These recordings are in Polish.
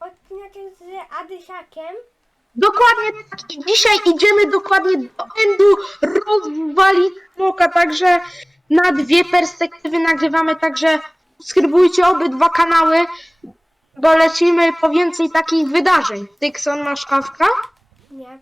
Odcineczek z Adysiakiem. Dokładnie tak. I dzisiaj idziemy dokładnie do endu rozwalić smoka, także na dwie perspektywy nagrywamy, także subskrybujcie obydwa kanały, bo lecimy po więcej takich wydarzeń. Tykson, masz awka? Nie.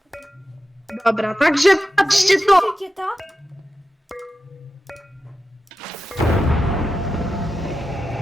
Dobra, także patrzcie to! Słyszycie to?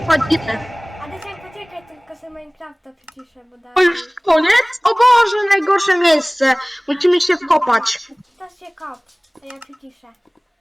Wchodzimy. Adysiak, poczekaj, tylko sobie Minecrafta przyciszę, bo da... To już koniec? O Boże, najgorsze miejsce. Musimy się wkopać. To się kop, a ja przyciszę.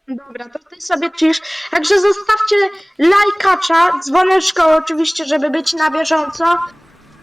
Dobra, to ty sobie cisz. Także zostawcie lajkacza, dzwoneczka oczywiście, żeby być na bieżąco.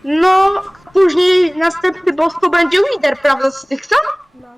No, później następny boss to będzie lider, prawda, z tych co? No.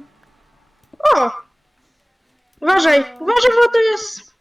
O! Uważaj, uważaj, bo to jest...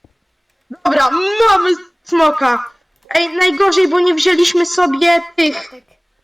Dobra, mamy smoka. Ej, najgorzej, bo nie wzięliśmy sobie tych Tak.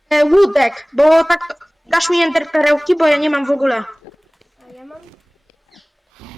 e, łódek, bo tak... Dasz mi enter perełki, bo ja nie mam w ogóle. A ja mam...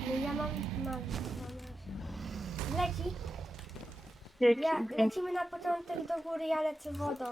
No ja mam... mam, mam Leci. Ja, lecimy na początek do góry, ja lecę wodą.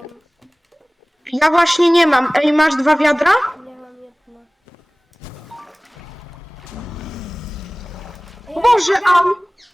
Ja właśnie nie mam. Ej, masz dwa wiadra? Nie mam jedno. O Boże, a... am!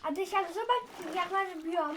Adysiak, zobacz, jak masz biom,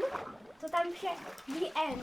to tam się the end.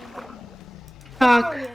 Tak. Koniec.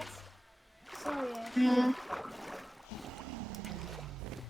Co jest? Mm.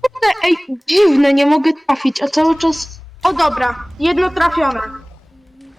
Kurde, Ej, dziwne, nie mogę trafić, a cały czas... O dobra, jedno trafione.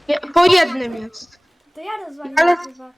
Je, po jednym jest. To ja rozwaliłem Ale- chyba.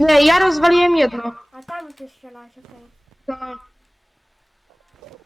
Nie, ja rozwaliłem jedno. A tam ty strzelasz, okej. No.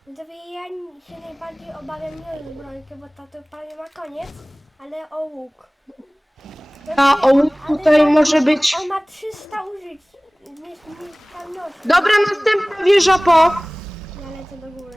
No to ja się najbardziej obawiam nie o zbrojkę, bo ta to prawie ma koniec, ale o łuk. A ty- o łuk ale tutaj może być... On ma 300 użyć. Dobra, następna wieża po... Ja lecę do góry.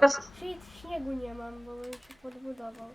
Teraz Shit, śniegu nie mam, bo bym się podbudował.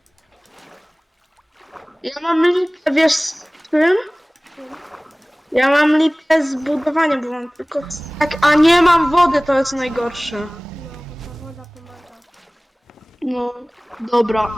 Ja mam lipę, wiesz z? Tym. Ja mam lipę z budowaniem, bo mam tylko... Tak, a nie mam wody, to jest najgorsze. No, bo ta woda pomaga. No, dobra.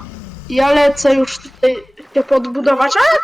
Ja lecę już tutaj się podbudować, ale...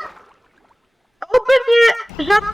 Oby mnie żaden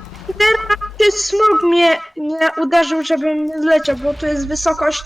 czy smog mnie nie uderzył, żebym nie zleciał, bo tu jest wysokość...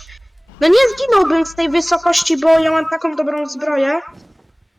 No nie zginąłbym z tej wysokości, bo ja mam taką dobrą zbroję.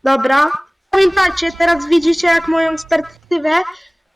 Dobra. Pamiętajcie, teraz widzicie jak moją perspektywę.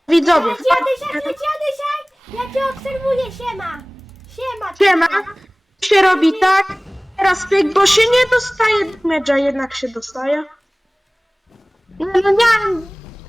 Widzowie, Leci Adysiak, leci Adysiak! Ja cię obserwuję, siema! Siema! Siema, się robi tak, teraz pyk, bo się nie dostaje medża, jednak się dostaje. No, no nie,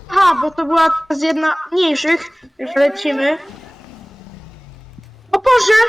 aha, bo to była z jedna mniejszych, już lecimy. O Boże,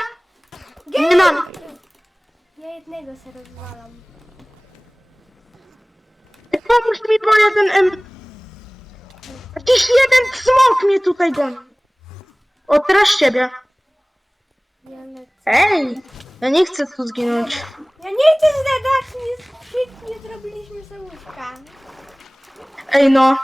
nie mam, Ja jednego se rozwalam. pomóż mi, bo jeden em... Jakiś jeden smok mnie tutaj goni. O, teraz ciebie. Ja lecę. Ej, ja nie chcę tu zginąć. Ja nie chcę zgadać, nie, nie zrobiliśmy sobie łóżka. Ej no.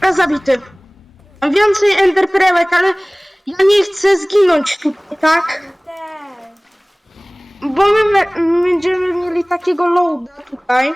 A zabity. Mam więcej enderperełek, ale ja nie chcę zginąć tutaj, tak? Też. Bo my będziemy mieli takiego loada tutaj.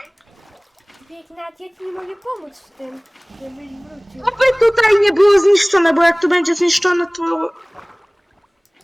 Piękna, ja ci nie mogę pomóc w tym, żebyś wrócił. Oby tutaj nie było zniszczone, bo jak tu będzie zniszczone, to...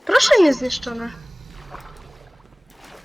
Proszę nie zniszczone.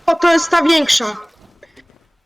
O, to jest ta większa.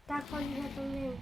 Tak, rękę.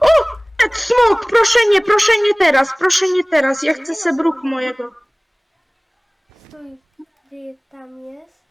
O! Ed, Smok, proszę nie, proszę nie teraz, proszę nie teraz. Ja chcę se bruk mojego. Stój, gdzie tam jest?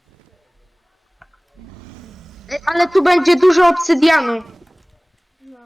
Ej, Ale tu będzie dużo obsydianu. No.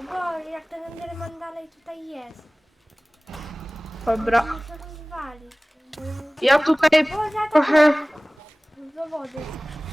O Boże, jak ten Enderman dalej tutaj jest. Dobra. Muszę rozwalić. bo- Ja tutaj Boże, to trochę... do wody.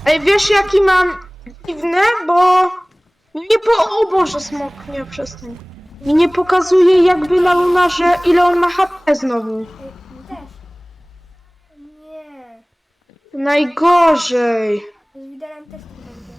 Ej, wiesz jaki mam dziwne, bo... Nie po... O Boże, smok, nie, przestań. Mi nie pokazuje jakby na lunarze, ile on ma HP znowu. Ej, mi też. Nie. Najgorzej. Z widelem też tu będzie.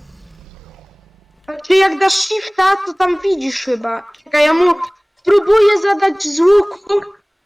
Znaczy jak dasz shifta, to tam widzisz chyba. Czekaj, ja mu spróbuję zadać z łuku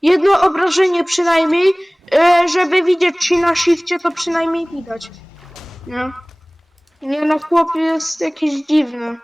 jedno obrażenie przynajmniej, e, żeby widzieć, czy na shifcie to przynajmniej widać. Nie? Nie no, chłop jest jakiś dziwny.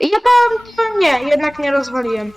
Ja tam to nie, jednak nie rozwaliłem.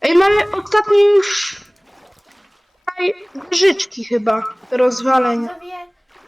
Ej, mamy ostatnie już tutaj życzki chyba rozwalenia. Sobie...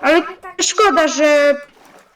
Ale szkoda, że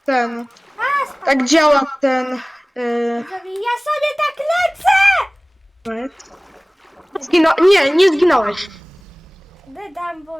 ten, A, tak działa ten... Yy, ja sobie tak lecę! Zginął. Nie, nie zginąłeś. Dodam, bo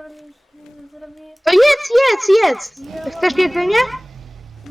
zrobię... To jedz, jedz, jedz. Chcesz jedzenie?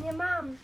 Nie mam.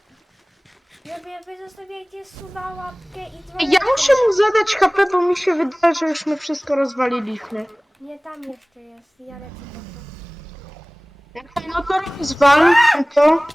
Żeby wy zostawiajcie suba, łapkę i dzwoneczkę. Ja muszę mu zadać HP, bo mi się wydaje, że już my wszystko rozwaliliśmy. Nie, tam jeszcze jest. Ja lecę po to. No to rozwal to.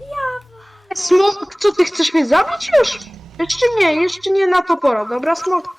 Ja... Smok, co ty chcesz mnie zabić już? Jeszcze nie, jeszcze nie na to pora, dobra smok?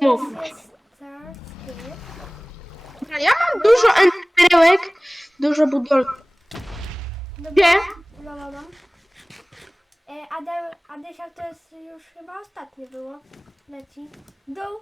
Mów. skip. Dobra, Ja mam dużo enterełek, dużo budol. Dobra, Gdzie? No. E, Ade, Adesia to jest już chyba ostatnie było. Leci. Dół.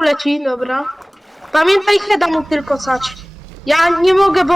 Leci, dobra. Pamiętaj Heda mu tylko sać. Ja nie mogę, bo...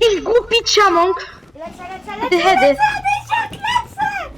Jakiś głupi ciamąg. Lecę, lecę, Hedy, lecę, hedy. lecę, Adesia, lecę!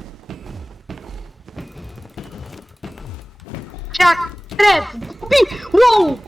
Jak tref, głupi, wow!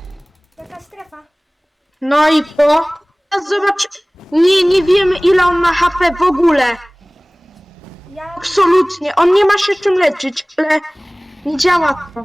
Jaka strefa? No i po. Teraz zobacz. Nie, nie wiemy ile on ma HP w ogóle. Ja... Absolutnie. On nie ma się czym leczyć, ale nie działa to.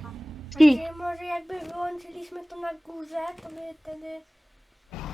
I, Znaczy, może jakby wyłączyliśmy to na górze, to by wtedy...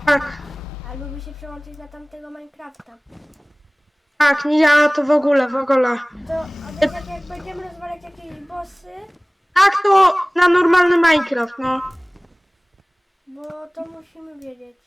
tak, Albo by się przełączyć na tamtego Minecrafta. tak, nie działa to w ogóle, w ogóle. To Adesia, jak będziemy rozwalać jakieś bossy, Tak to na normalny Minecraft, no. bo to musimy wiedzieć.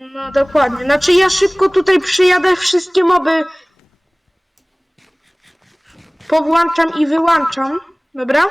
No dokładnie. Znaczy ja szybko tutaj przyjadę, wszystkie moby powłączam i wyłączam. Dobra?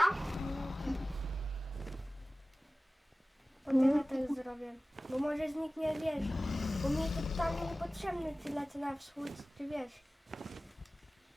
Ja tak zrobię. Bo może zniknie, wiesz, bo mi to totalnie niepotrzebny, czy lecę na wschód, czy wiesz.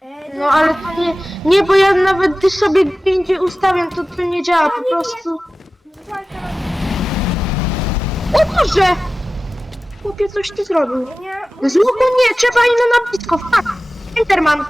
E, No ale to nie, nie, bo ja nawet gdy sobie gdzie indziej ustawiam, to to nie działa, po prostu... O Boże! Chłopie, coś ty zrobił. Z łuku nie, trzeba ino na blisko, tak. Enterman.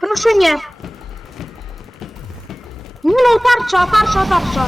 Proszę nie. Nie no, tarcza, tarcza, tarcza.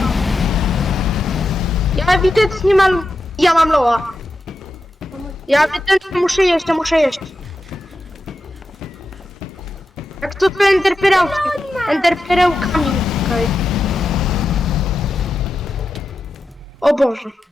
Ja ewidentnie mam... Ja mam loa. Ja ewidentnie muszę jeść, ja muszę jeść. Jak to to enderperełki? Enderperełkami. Okej. O Boże.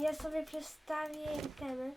Ja sobie przestawię itemy.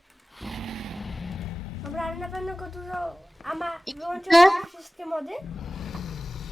Dobra, ale na pewno go dużo... A ma... Wyłączyłeś wszystkie mody?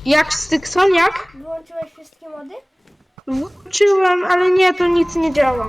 Jak Stykson, jak? Wyłączyłeś wszystkie mody? Włączyłem, ale nie, to nic nie działa.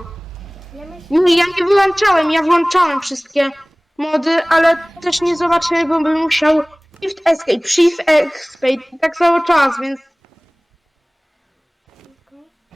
Ja myślę... Nie, ja nie wyłączałem, ja włączałem wszystkie mody, ale też nie zobaczyłem, bo bym musiał Shift Escape, Shift Escape, tak cały czas, więc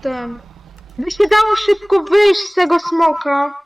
ten... By się dało szybko wyjść z tego smoka.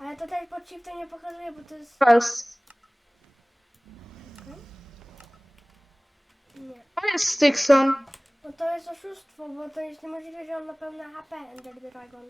Ale tutaj pod shiftem nie pokazuje, bo to jest... Bez. Nie. To jest Stykson. No to jest oszustwo, bo to jest niemożliwe, że on ma pełne HP, Ender Dragon.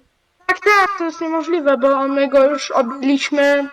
Tak, tak, to jest niemożliwe, bo my go już obiliśmy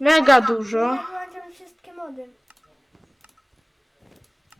mega dużo. Ja wyłączam wszystkie mody.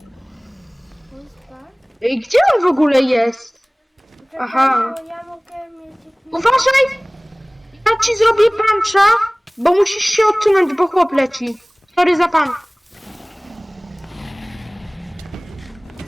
Jest tak? Ej, gdzie on w ogóle jest? Czekaj, Aha. bo ja mogę mieć... Uważaj! Ja ci zrobię puncha, bo musisz się odsunąć, bo chłop leci. Sorry za pan.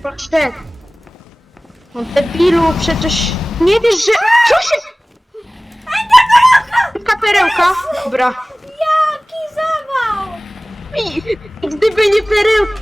Poszedł. No debilu, przecież nie wiesz, że... Co się... Perełka! Perełka? Dobra. Jaki zawał! I gdyby nie perełka...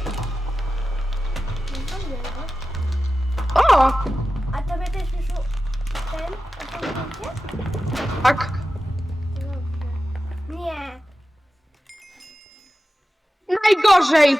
Najgorzej.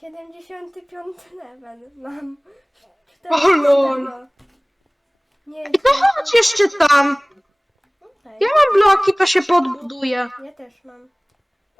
75 level mam. O, lol. Nie, to chodź jeszcze tam. okej. Ja mam bloki, to się podbuduje. Ja też mam.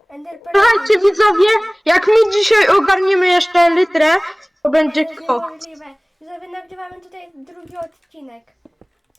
Ender Słuchajcie widzowie, jak my dzisiaj ogarniemy jeszcze litrę, to będzie To kok. niemożliwe. Widzowie, nagrywamy tutaj drugi odcinek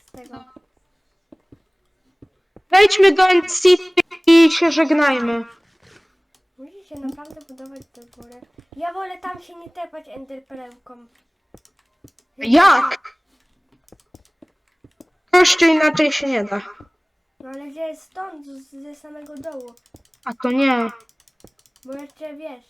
z tego. Wejdźmy do End City i się żegnajmy. Się naprawdę budować do góry. Ja wolę tam się nie tepać enderperełką. Jak? Kościół inaczej się nie da. No ale gdzie jest stąd, z- ze samego dołu? A to nie. Bo jeszcze wiesz.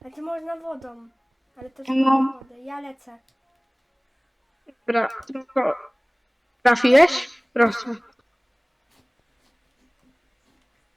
Znaczy można wodą. Ale to No. no. wodę. Ja lecę. Dobra, tylko... Trafiłeś? Proszę.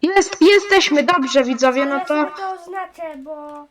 Jest, jesteśmy, dobrze widzowie, no to... to oznaczę, bo...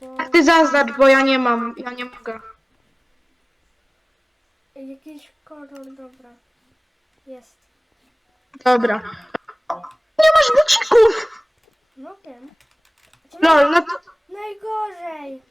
bo A ty zaznacz, bo ja nie mam, ja nie mogę. jakiś kolor, dobra. Jest. Dobra. Nie masz bucików! No wiem. Znaczy, Lol, no to... Najgorzej.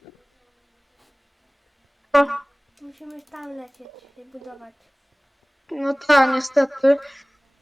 to Musimy tam lecieć i budować. no tak, niestety.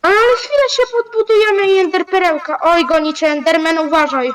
Ale chwilę się podbudujemy i enderperełka. Oj, gonicie enderman, uważaj.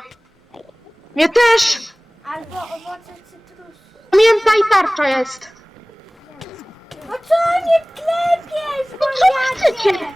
Mnie też! Albo owoce cytrusu. Pamiętaj, tarcza jest. No co mnie klepiesz, No co chcecie? wariacie?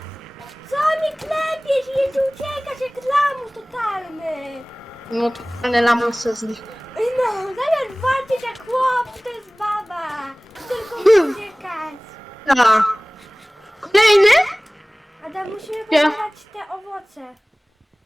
Co mi klepiesz? Jedź uciekać jak lamus totalny. No to ten lamusy z nich. No, zamiast walczyć jak chłop, to jest baba. Tylko Hmm. uciekać. Tak. Kolejny? Adam, musimy Nie. budować te owoce.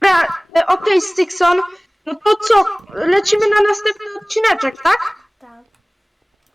Dobra, e, okej, Stixon. No to co? Lecimy na następny odcineczek, tak? Tak.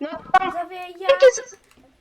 No to Widzowie, ja... dzięki, za-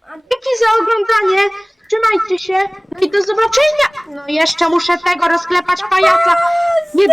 A, dzięki za oglądanie. Trzymajcie się. No i do zobaczenia. No jeszcze muszę tego rozklepać pajaca. Nie